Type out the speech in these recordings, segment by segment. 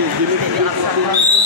Jadi asal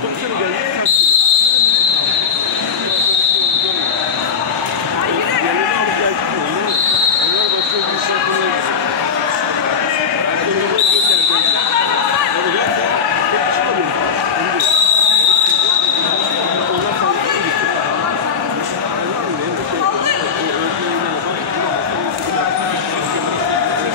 보통 쓰는 게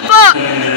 不